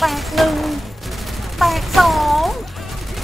แตกหนึ่งแตกสอง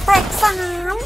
แตกสาม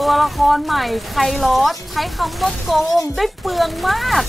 ตัวละครใหม่ไคลอสใช้คำว่าโกงได้เปลืองมาก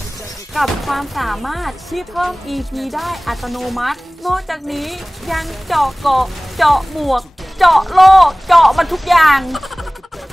กับความสามารถที่เพิ่ม EP ได้อัตโนมัติ นอกจากนี้ยังเจาะเกาะเจาะหมวก เจาะโลเจาะมันทุกอย่าง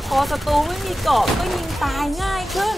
พอศัตรูไม่มีเกาะก็ยิงตายง่ายขึ้น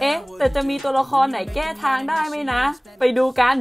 เอ๊ะ แต่จะมีตัวละครไหนแก้ทางได้ไหมนะ ไปดูกัน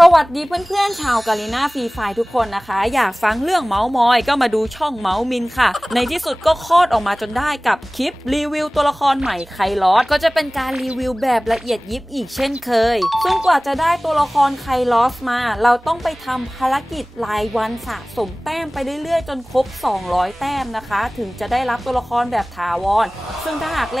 สวัสดีเพื่อนๆชาว Garena Free Fire ทุกคนนะคะ อยากฟังเรื่องเม้าท์มอยก็มาดูช่องเม้าท์มินค่ะ ในที่สุดก็คลอดออกมาจนได้กับคลิปรีวิวตัวละครใหม่ไคลอสก็จะเป็นการรีวิวแบบละเอียดยิบอีกเช่นเคย ซึ่งกว่าจะได้ตัวละครไคลอสมา เราต้องไปทำภารกิจรายวันสะสมแต้มไปเรื่อยๆ จนครบ 200 แต้มนะคะ ถึงจะได้รับตัวละครแบบถาวร ซึ่งถ้าหากเ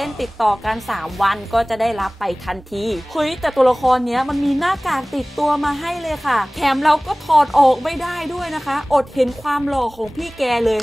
ล่นติดต่อกัน 3 วันก็จะได้รับไปทันทีเฮ้ยแต่ตัวละครเนี้ยมันมีหน้ากากติดตัวมาให้เลยค่ะ แถมเราก็ถอดออกไม่ได้ด้วยนะคะ อดเห็นความหล่อของพี่แกเลย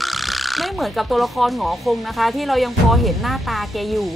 ไม่เหมือนกับตัวละครหงอคงนะคะ ที่เรายังพอเห็นหน้าตาแกอยู่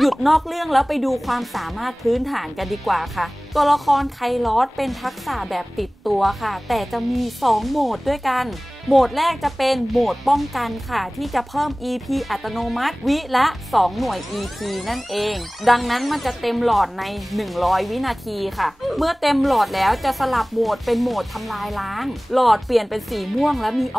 หยุดนอกเรื่องแล้วไปดูความสามารถพื้นฐานกันดีกว่าค่ะ ตัวละครไคลอสเป็นทักษะแบบติดตัวค่ะ แต่จะมี 2 โหมดด้วยกัน โหมดแรกจะเป็นโหมดป้องกันค่ะ ที่จะเพิ่ม EP อัตโนมัติ วิละ 2 หน่วย EP นั่นเอง ดังนั้นมันจะเต็มหลอดใน 100 วินาทีค่ะ เมื่อเต็มหลอดแล้วจะสลับโหมดเป็นโหมดทำลายล้าง หลอดเปลี่ยนเป็นสีม่วงและมีอ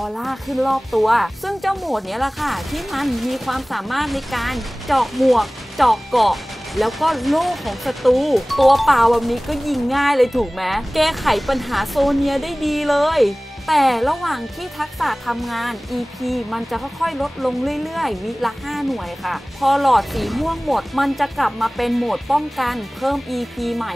อร่าขึ้นรอบตัว ซึ่งเจ้าโหมดนี้แหละค่ะ ที่มันมีความสามารถในการเจาะหมวก เจาะเกาะ แล้วก็โล่ของศัตรูตัวเปล่าแบบนี้ก็ยิงง่ายเลยถูกไหมแก้ไขปัญหาโซเนียได้ดีเลย แต่ระหว่างที่ทักษะทำงาน EP มันจะค่อยๆ ลดลงเรื่อยๆ วิละ 5 หน่วยค่ะ พอหลอดสีม่วงหมด มันจะกลับมาเป็นโหมดป้องกัน เพิ่ม EP ใหม่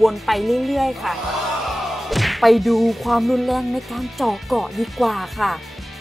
วนไปเรื่อยๆ ค่ะ ไปดูความรุนแรงในการเจาะเกาะดีกว่าค่ะ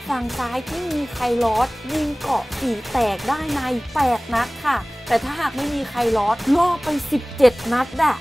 ฝั่งซ้ายที่มีไคลอสยิงเกาะสีแตกได้ใน 8 นัดค่ะ แต่ถ้าหากไม่มีไคลอสล่อไป 17 นัดอะ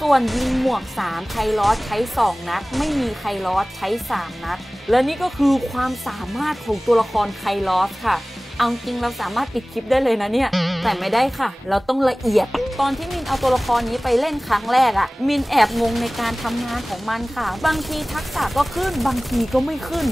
ส่วนยิงหมวก3ไคลอสใช้ 2 นัด ไม่มีไคลอสใช้ 3 นัด และนี่ก็คือความสามารถของตัวละครไคลอสค่ะ เอาจริงเราสามารถปิดคลิปได้เลยนะเนี่ย แต่ไม่ได้ค่ะ เราต้องละเอียด ตอนที่มินเอาตัวละครนี้ไปเล่นครั้งแรกอะมินแอบงงในการทำงานของมันค่ะ บางทีทักษะก็ขึ้น บางทีก็ไม่ขึ้น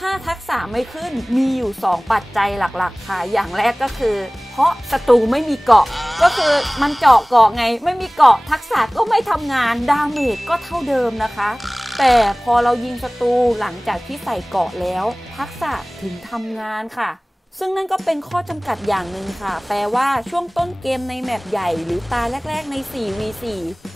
ถ้าทักษะไม่ขึ้นมีอยู่ 2 ปัจจัยหลักๆ ค่ะ อย่างแรกก็คือ เพราะศัตรูไม่มีเกาะ ก็คือมันเจาะเกาะไง ไม่มีเกาะทักษะก็ไม่ทำงานดาเมจก็เท่าเดิมนะคะ แต่พอเรายิงศัตรูหลังจากที่ใส่เกาะแล้ว ทักษะถึงทำงานค่ะซึ่งนั่นก็เป็นข้อจำกัดอย่างหนึ่งค่ะ แปลว่าช่วงต้นเกมในแมปใหญ่ หรือตาแรก ๆ ใน 4v4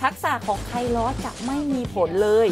ทักษะของไคลอสจะไม่มีผลเลย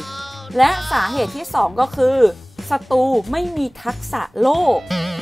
และสาเหตุที่ 2 ก็คือ ศัตรูไม่มีทักษะโล่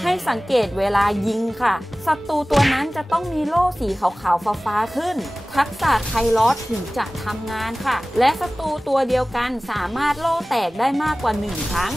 ให้สังเกตเวลายิงค่ะ ศัตรูตัวนั้นจะต้องมีโล่สีขาวๆฟ้าๆขึ้น ทักษะไคลอสถึงจะทำงานค่ะ และศัตรูตัวเดียวกันสามารถโล่แตกได้มากกว่า 1 ครั้ง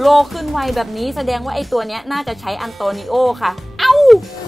โลขึ้นไวแบบนี้แสดงว่าไอตัวเนี้ยน่าจะใช้อันโตนิโอค่ะ เอ้า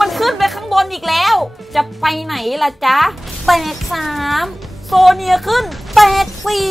มันขึ้นไปข้างบนอีกแล้ว จะไปไหนล่ะจ๊ะแตกสามโซเนียขึ้นแตกสี่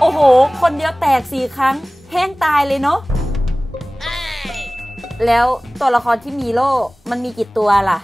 โอ้โห คนเดียวแตกสี่ครั้ง แห้งตายเลยเนาะแล้วตัวละครที่มีโล่มันมีกี่ตัวล่ะ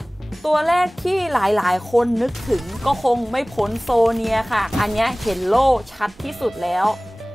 ตัวแรกที่หลายๆ คนนึกถึงก็คงไม่พ้นโซเนียค่ะ อันนี้เห็นโล่ชัดที่สุดแล้ว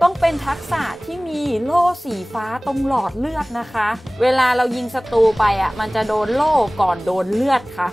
ต้องเป็นทักษะที่มีโล่สีฟ้าตรงหลอดเลือดนะคะ เวลาเรายิงศัตรูไปอะ มันจะโดนโล่ก่อนโดนเลือดค่ะ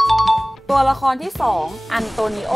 ตัวละครที่ 2 อันโตนิโอ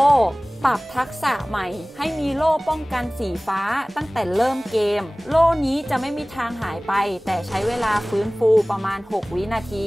ปรับทักษะใหม่ ให้มีโล่ป้องกันสีฟ้าตั้งแต่เริ่มเกม โล่นี้จะไม่มีทางหายไป แต่ใช้เวลาฟื้นฟูประมาณ 6 วินาที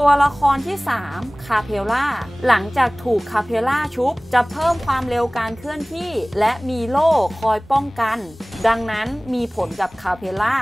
ตัวละครที่ 3 คาเพล่า หลังจากถูกคาเพล่าชุบ จะเพิ่มความเร็วการเคลื่อนที่ และมีโล่คอยป้องกัน ดังนั้นมีผลกับคาเพล่า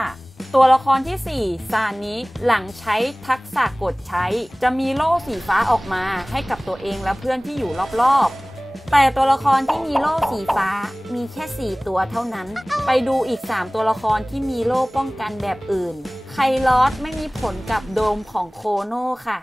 ตัวละครที่ 4 ซานิหลังใช้ทักษะกดใช้ จะมีโล่สีฟ้าออกมาให้กับตัวเองและเพื่อนที่อยู่รอบๆ แต่ตัวละครที่มีโล่สีฟ้ามีแค่ 4 ตัวเท่านั้น ไปดูอีก 3 ตัวละครที่มีโล่ป้องกันแบบอื่น ไคลอสไม่มีผลกับโดมของโคโน่ค่ะ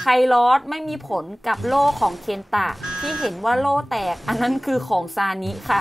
ไคลอสไม่มีผลกับโล่ของเคนตะ ที่เห็นว่าโล่แตกอันนั้นคือของซานิค่ะ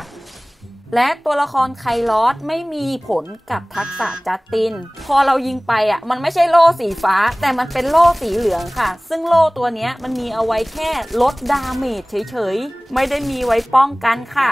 และตัวละครไคลอสไม่มีผลกับทักษะจัสติน พอเรายิงไปอะ มันไม่ใช่โล่สีฟ้า แต่มันเป็นโล่สีเหลืองค่ะ ซึ่งโล่ตัวนี้มันมีเอาไว้แค่ลด damage เฉยๆ ไม่ได้มีไว้ป้องกันค่ะ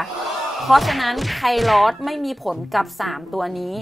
เพราะฉะนั้นไคลอสไม่มีผลกับ 3 ตัวนี้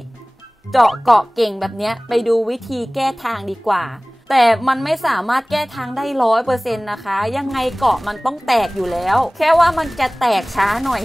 เจาะเกาะเก่งแบบนี้ไปดูวิธีแก้ทางดีกว่าแต่มันไม่สามารถแก้ทางได้ร้อยเปอร์เซ็นต์นะคะ ยังไงเกาะมันต้องแตกอยู่แล้ว แค่ว่ามันจะแตกช้าหน่อย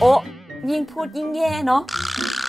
โอ้ ยิ่งพูดยิ่งแย่เนาะ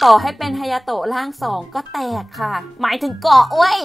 ต่อให้เป็นฮายาโตะร่างสองก็แตกค่ะ หมายถึงเกาะเว้ย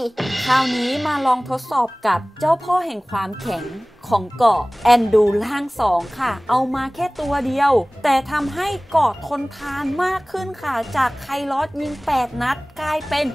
คราวนี้มาลองทดสอบกับเจ้าพ่อแห่งความแข็งของเกาะแอนดูร่างสองค่ะ เอามาแค่ตัวเดียว แต่ทำให้เกาะทนทานมากขึ้นค่ะ จากไคลอสยิง 8 นัดกลายเป็น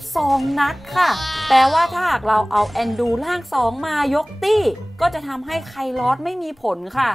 12 นัดค่ะ แปลว่าถ้าหากเราเอาแอนดูร่างสองมายกตี้ ก็จะทำให้ไคลอสไม่มีผลค่ะ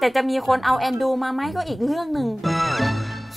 แต่จะมีคนเอาแอนดูมาไหมก็อีกเรื่องหนึ่ง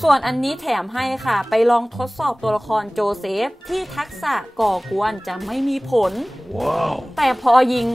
ส่วนอันนี้แถมให้ค่ะ ไปลองทดสอบตัวละครโจเซฟ ที่ทักษะก่อกวนจะไม่มีผล Wow. แต่พอยิง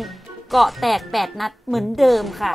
เกาะแตก 8 นัดเหมือนเดิมค่ะ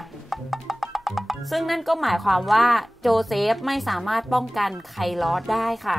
ซึ่งนั่นก็หมายความว่าโจเซฟไม่สามารถป้องกันไคลอสได้ค่ะ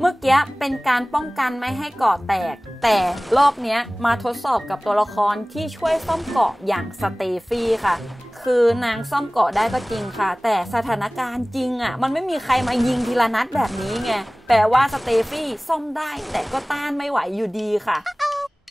เมื่อกี้เป็นการป้องกันไม่ให้เกาะแตก แต่รอบนี้มาทดสอบกับตัวละครที่ช่วยซ่อมเกาะอย่างสเตฟี่ค่ะ คือนางซ่อมเกาะได้ก็จริงค่ะ แต่สถานการณ์จริงอะ่ะ มันไม่มีใครมายิงทีละนัดแบบนี้ไง แปลว่าสเตฟี่ซ่อมได้แต่ก็ต้านไม่ไหวอยู่ดีค่ะ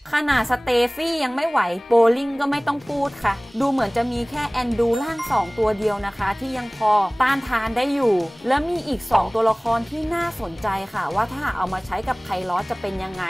ขนาดสเตฟี่ยังไม่ไหวโบลิงก็ไม่ต้องพูดค่ะ ดูเหมือนจะมีแค่แอนดูร่าง 2 ตัวเดียวนะคะ ที่ยังพอต้านทานได้อยู่ และมีอีก 2 ตัวละครที่น่าสนใจค่ะ ว่าถ้าเอามาใช้กับไคลอสจะเป็นยังไง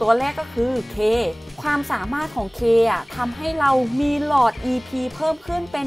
ตัวแรกก็คือเคความสามารถของเคอะทำให้เรามีหลอด EP เพิ่มขึ้นเป็น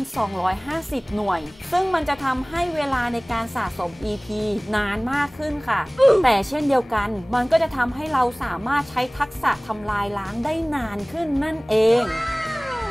250 หน่วย ซึ่งมันจะทำให้เวลาในการสะสม EP นานมากขึ้นค่ะ แต่เช่นเดียวกัน มันก็จะทำให้เราสามารถใช้ทักษะทำลายล้างได้นานขึ้นนั่นเอง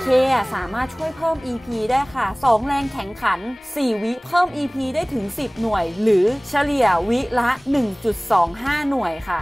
เคอะสามารถช่วยเพิ่ม EP ได้ค่ะ 2 แรงแข็งขัน 4 วิเพิ่ม EP ได้ถึง 10 หน่วย หรือเฉลี่ยวิละ 1.25 หน่วยค่ะ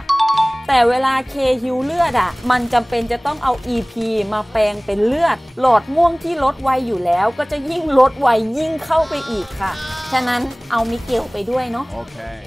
แต่เวลาเคฮิวเลือดอะมันจำเป็นจะต้องเอา EP มาแปลงเป็นเลือด หลอดม่วงที่ลดไวอยู่แล้ว ก็จะยิ่งลดไวยิ่งเข้าไปอีกค่ะ ฉะนั้นเอามิเกลไปด้วยเนาะ Okay.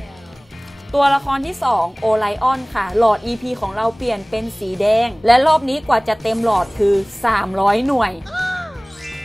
ตัวละครที่ 2 โอไลออนค่ะ หลอด EP ของเราเปลี่ยนเป็นสีแดง และรอบนี้กว่าจะเต็มหลอดคือ 300 หน่วย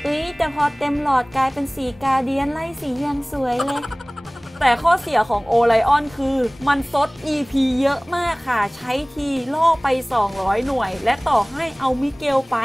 เอ้ยแต่พอเต็มหลอดกลายเป็นสีกาเดียนไล่สียังสวยเลย แต่ข้อเสียของโอไลออนคือมันซด EP เยอะมากค่ะ ใช้ทีล่อไป 200 หน่วย และต่อให้เอามิเกลไป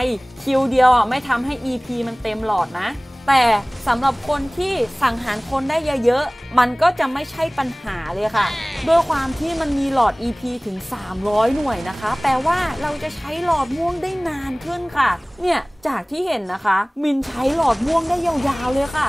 คิวเดียวอะไม่ทำให้ EP มันเต็มหลอดนะ แต่สำหรับคนที่สั่งหารคนได้เยอะๆ มันก็จะไม่ใช่ปัญหาเลยค่ะ ด้วยความที่มันมีหลอด EP ถึง 300 หน่วยนะคะ แปลว่าเราจะใช้หลอดม่วงได้นานขึ้นค่ะ เนี่ยจากที่เห็นนะคะ มินใช้หลอดม่วงได้ยาวๆเลยค่ะ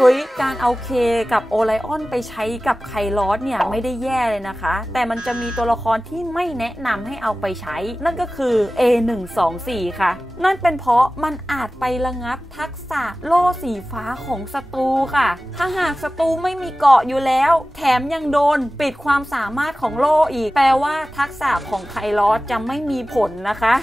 เฮ้ยการเอาเคกับโอไลออนไปใช้กับไคลอสเนี่ยไม่ได้แย่เลยนะคะ แต่มันจะมีตัวละครที่ไม่แนะนำให้เอาไปใช้ นั่นก็คือ A124 ค่ะ นั่นเป็นเพราะมันอาจไประงับทักษะโล่สีฟ้าของศัตรูค่ะ ถ้าหากศัตรูไม่มีเกาะอยู่แล้ว แถมยังโดนปิดความสามารถของโล่อีก แปลว่าทักษะของไคลอสจะไม่มีผลนะคะ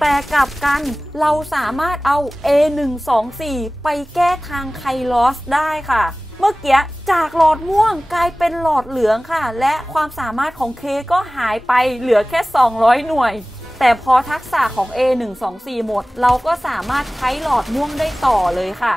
แต่กลับกันเราสามารถเอา A124 ไปแก้ทางไคลอสได้ค่ะ เมื่อกี้จากหลอดม่วงกลายเป็นหลอดเหลืองค่ะ และความสามารถของเคก็หายไปเหลือแค่ 200 หน่วยแต่พอทักษะของ A124 หมด เราก็สามารถใช้หลอดม่วงได้ต่อเลยค่ะ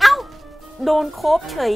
เอ้า โดนโคบเฉย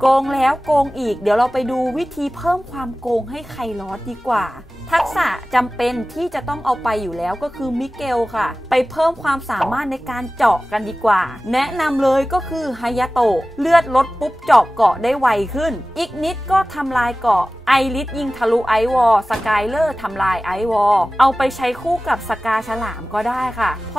โกงแล้วโกงอีก เดี๋ยวเราไปดูวิธีเพิ่มความโกงให้ไคลอสดีกว่า ทักษะจำเป็นที่จะต้องเอาไปอยู่แล้วก็คือมิเกลค่ะ ไปเพิ่มความสามารถในการเจาะกันดีกว่า แนะนำเลยก็คือฮายาโตะเลือดลดปุ๊บเจาะเกาะได้ไวขึ้น อีกนิดก็ทำลายเกาะไอริสยิงทะลุไอวอลสกายเลอร์ทำลายไอวอลเอาไปใช้คู่กับสกาฉลามก็ได้ค่ะ เพร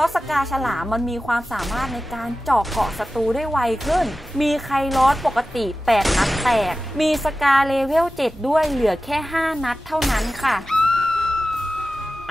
าะสกาฉลามมันมีความสามารถในการเจาะเกาะศัตรูได้ไวขึ้น มีไคลอสปกติ 8 นัดแตก มีสกาเลเวล 7 ด้วยเหลือแค่ 5 นัดเท่านั้นค่ะ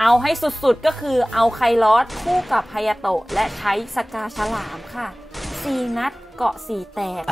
เอาให้สุดๆก็คือเอาไคลอสคู่กับฮยาโตะ และใช้สกาฉลามค่ะ 4 นัดเกาะ4แตก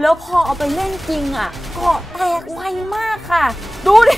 แล้วพอเอาไปเล่นจริงอะ เกาะแตกไวมากค่ะ ดูดิ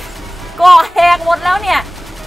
เกาะแหกหมดแล้วเนี่ย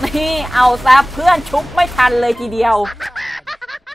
นี่เอาซะเพื่อนชุบไม่ทันเลยทีเดียว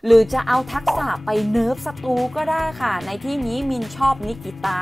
หรือจะเอาทักษะไป nerf ศัตรูก็ได้ค่ะ ในที่นี้มินชอบนิกิตา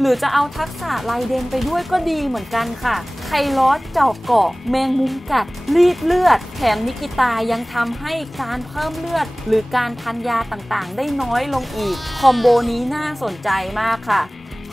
หรือจะเอาทักษะไลเดนไปด้วยก็ดีเหมือนกันค่ะ ไคลอสเจาะเกาะแมงมุมกัดรีดเลือด แถมนิกิตายังทำให้การเพิ่มเลือด หรือการทันยาต่างๆ ได้น้อยลงอีก คอมโบนี้น่าสนใจมากค่ะ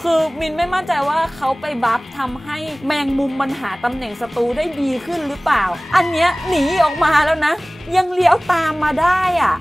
คือมินไม่มั่นใจว่าเขาไปบัฟทำให้แมงมุมมันหาตำแหน่งศัตรูได้ดีขึ้นหรือเปล่า อันเนี้ยหนีออกมาแล้วนะ ยังเลี้ยวตามมาได้อะ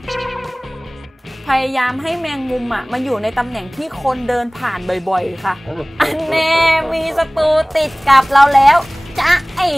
พยายามให้แมงมุมอะมันอยู่ในตำแหน่งที่คนเดินผ่านบ่อยๆ ค่ะ อันแน่มีศัตรูติดกับเราแล้วจ้าเอ๋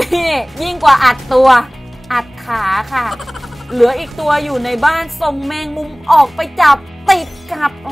นี่ยิ่งกว่าอัดตัว อัดขาค่ะ เหลืออีกตัวอยู่ในบ้านส่งแมงมุมออกไปจับติดกับแ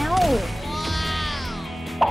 ล้ว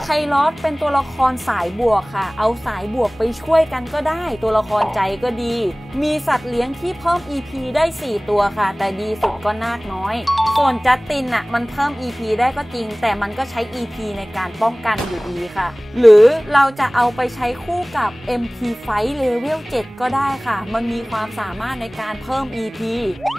ไคลอสเป็นตัวละครสายบวกค่ะ เอาสายบวกไปช่วยกันก็ได้ ตัวละครใจก็ดี มีสัตว์เลี้ยงที่เพิ่ม EP ได้ 4 ตัวค่ะ แต่ดีสุดก็นาคน้อย ส่วนจัสตินอะมันเพิ่ม EP ได้ก็จริง แต่มันก็ใช้ EP ในการป้องกันอยู่ดีค่ะ หรือเราจะเอาไปใช้คู่กับ MP ไฟ Level 7 ก็ได้ค่ะ มันมีความสามารถในการเพิ่ม EP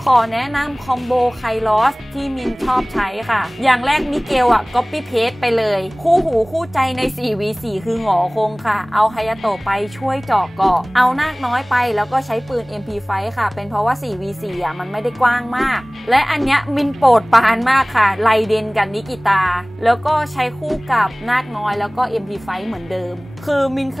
ขอแนะนำคอมโบไคลอสที่มินชอบใช้ค่ะ อย่างแรกมิเกลอะ copy paste ไปเลย คู่หูคู่ใจใน 4v4 คือหงอคงค่ะ เอาไฮยาโตะไปช่วยเจาะเกาะ เอานาคน้อยไปแล้วก็ใช้ปืน MP5 ค่ะ เป็นเพราะว่า 4v4 อะมันไม่ได้กว้างมาก และอันเนี้ยมินโปรดปานมากค่ะ ไลเดนกับนิกิตา แล้วก็ใช้คู่กับนาคน้อยแล้วก็ MP5 เหมือนเดิม คือมินเค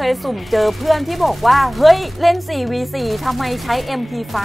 ยสุ่มเจอเพื่อนที่บอกว่า เฮ้ยเล่น 4v4 ทำไมใช้ MP5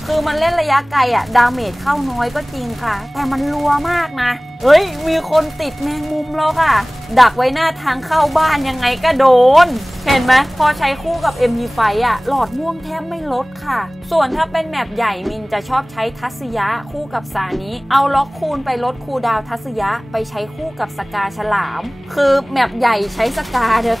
คือมันเล่นระยะไกลอะ damage เข้าน้อยก็จริงค่ะ แต่มันรัวมากนะ เฮ้ย มีคนติดแมงมุมแล้วค่ะ ดักไว้หน้าทางเข้าบ้านยังไงก็โดน เห็นไหมพอใช้คู่กับ MP5 อะหลอดม่วงแทบไม่ลดค่ะ ส่วนถ้าเป็นแมปใหญ่มินจะชอบใช้ทัศยะคู่กับสานี้ เอาล็อกคูณไปลดคูดาวทัศยะไปใช้คู่กับสกาฉลาม คือแมปใหญ่ใช้สกาเถอะ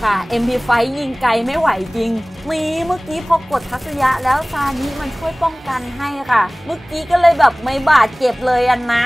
ค่ะ MP5 ยิงไกลไม่ไหวจริง มีเมื่อกี้พอกดทัศยะแล้วซานี้มันช่วยป้องกันให้ค่ะ เมื่อกี้ก็เลยแบบไม่บาดเจ็บเลยอันนะ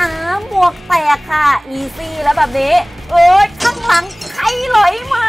อ้าหมวกแตกค่ะ อีซี่แล้วแบบนี้ เอ้ยข้างหลังใครหลอยมา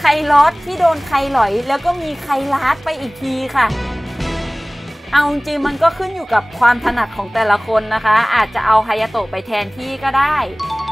ใครลอดที่โดนใครหลอย แล้วก็มีใครลาดไปอีกทีค่ะ เอาจริงมันก็ขึ้นอยู่กับความถนัดของแต่ละคนนะคะ อาจจะเอาไฮยาโตะไปแทนที่ก็ได้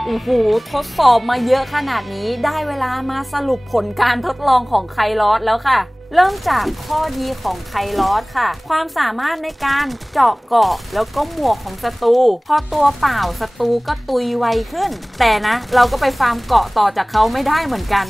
โอ้โหทดสอบมาเยอะขนาดนี้ได้เวลามาสรุปผลการทดลองของไคลอสแล้วค่ะ เริ่มจากข้อดีของไคลอสค่ะ ความสามารถในการเจาะเกาะแล้วก็หมวกของศัตรู พอตัวเปล่าศัตรูก็ตุยไวขึ้น แต่นะ เราก็ไปฟาร์มเกาะต่อจากเขาไม่ได้เหมือนกัน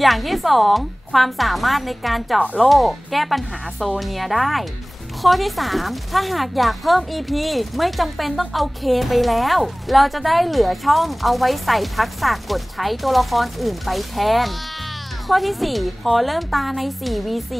อย่างที่ 2 ความสามารถในการเจาะโล่แก้ปัญหาโซเนียได้ข้อที่ 3 ถ้าหากอยากเพิ่ม EP ไม่จำเป็นต้องเอาเคไปแล้ว เราจะได้เหลือช่องเอาไว้ใส่ทักษะกดใช้ตัวละครอื่นไปแทน ข้อที่ 4 พอเริ่มตาใน 4v4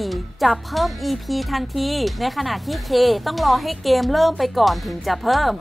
จะเพิ่ม EP ทันที ในขณะที่ K ต้องรอให้เกมเริ่มไปก่อนถึงจะเพิ่ม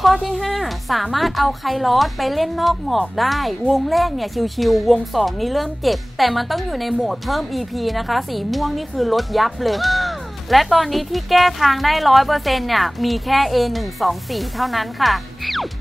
ข้อที่ 5 สามารถเอาไคลอสไปเล่นนอกหมอกได้ วงแรกเนี่ยชิวๆวง 2 นี่เริ่มเจ็บ แต่มันต้องอยู่ในโหมดเพิ่ม EP นะคะ สีม่วงนี่คือลดยับเลย และตอนนี้ที่แก้ทางได้100%เนี่ยมีแค่ A124 เท่านั้นค่ะ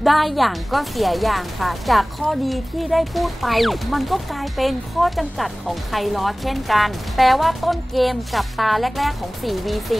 ได้อย่างก็เสียอย่างค่ะ จากข้อดีที่ได้พูดไป มันก็กลายเป็นข้อจำกัดของไคลอสเช่นกัน แปลว่าต้นเกมกับตาแรก ๆของ 4v4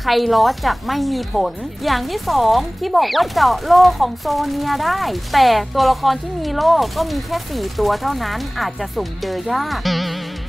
ไคลอสจะไม่มีผล อย่างที่ 2 ที่บอกว่าเจาะโล่ของโซเนียได้ แต่ตัวละครที่มีโล่ก็มีแค่ 4 ตัวเท่านั้นอาจจะสุ่มเจอยาก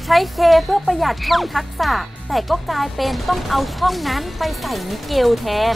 ใช้เคเพื่อประหยัดช่องทักษะ แต่ก็กลายเป็นต้องเอาช่องนั้นไปใส่มิเกลแทน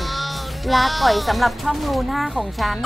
ลาก่อยสำหรับช่องลูน่าของฉัน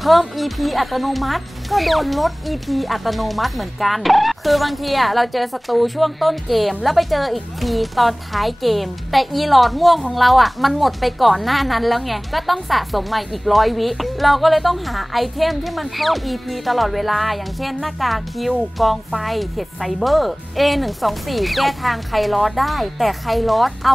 เพิ่ม EP อัตโนมัติ ก็โดนลด EP อัตโนมัติเหมือนกัน คือบางทีอะเราเจอศัตรูช่วงต้นเกม แล้วไปเจออีกทีตอนท้ายเกม แต่อีหลอดม่วงของเราอะ มันหมดไปก่อนหน้านั้นแล้วไง ก็ต้องสะสมใหม่อีกร้อยวิ เราก็เลยต้องหาไอเทมที่มันเพิ่ม EP ตลอดเวลา อย่างเช่น หน้ากากคิว กองไฟเห็ดไซเบอร์ A124 แก้ทางไคลอสได้ แต่ไคลอสเอา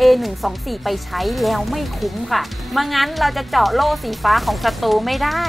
A124 ไปใช้แล้วไม่คุ้มค่ะมางั้นเราจะเจาะโล่สีฟ้าของศัตรูไม่ได้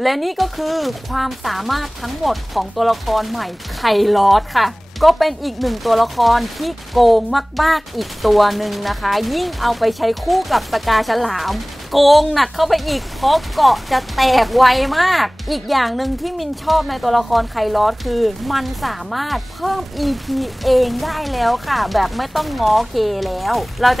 และนี่ก็คือความสามารถทั้งหมดของตัวละครใหม่ไคลอสค่ะ ก็เป็นอีกหนึ่งตัวละครที่โกงมากๆอีกตัวหนึ่งนะคะ ยิ่งเอาไปใช้คู่กับสกาฉลาม โกงหนักเข้าไปอีกเพราะเกาะจะแตกไวมาก อีกอย่างหนึ่งที่มินชอบในตัวละครไคลอสคือ มันสามารถเพิ่ม EP เองได้แล้วค่ะ แบบไม่ต้องง้อเคแล้ว เราจ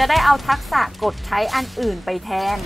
ะได้เอาทักษะกดใช้อันอื่นไปแทน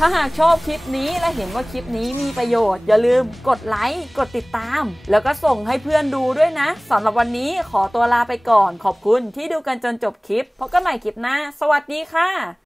ถ้าหากชอบคลิปนี้และเห็นว่าคลิปนี้มีประโยชน์ อย่าลืมกดไลค์ กดติดตาม แล้วก็ส่งให้เพื่อนดูด้วยนะสำหรับวันนี้ขอตัวลาไปก่อน ขอบคุณที่ดูกันจนจบคลิปพบกันใหม่คลิปหน้า สวัสดีค่ะ